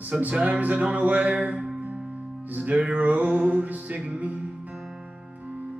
Sometimes I don't know where this dirty road is taking me.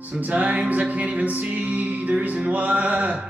Sometimes I can't even see the reason why.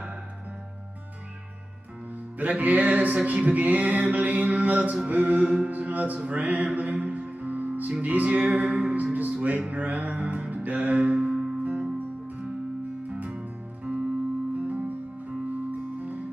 But I guess I keep a gambling, lots of booze and lots of rambling. Seemed easier than just waiting around to die.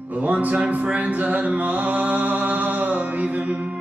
Well, one time friends I had them all, even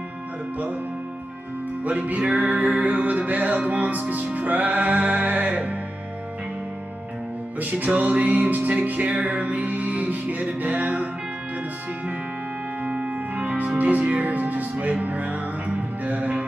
But he beat her with a belt once cause she cried. But she told him to take care of me, she headed down to Tennessee. Seemed easier than just waiting around to die.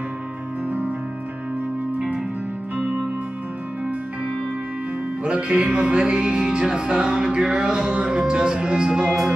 Well, I came of age and I found a girl in a Tuscaloosa bar.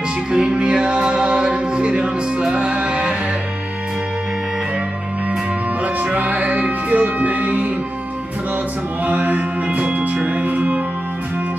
But she cleaned me out some wine and hook the train.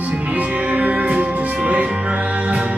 Seemed easier than just waiting around.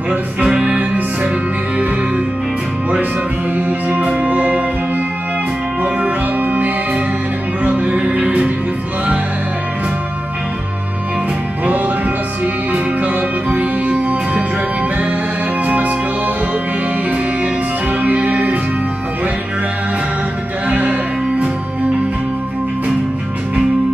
What a friend said he knew where some easy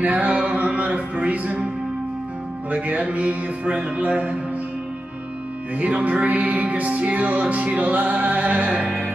Yeah, now I'm out of prison. Well, I got me a friend at last. Yeah, he don't drink or steal or cheat or lie.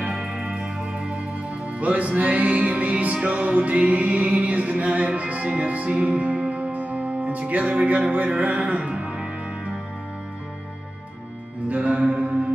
Well, his name is Codeine. He's the nicest thing I've seen. And together we gotta wait around and die.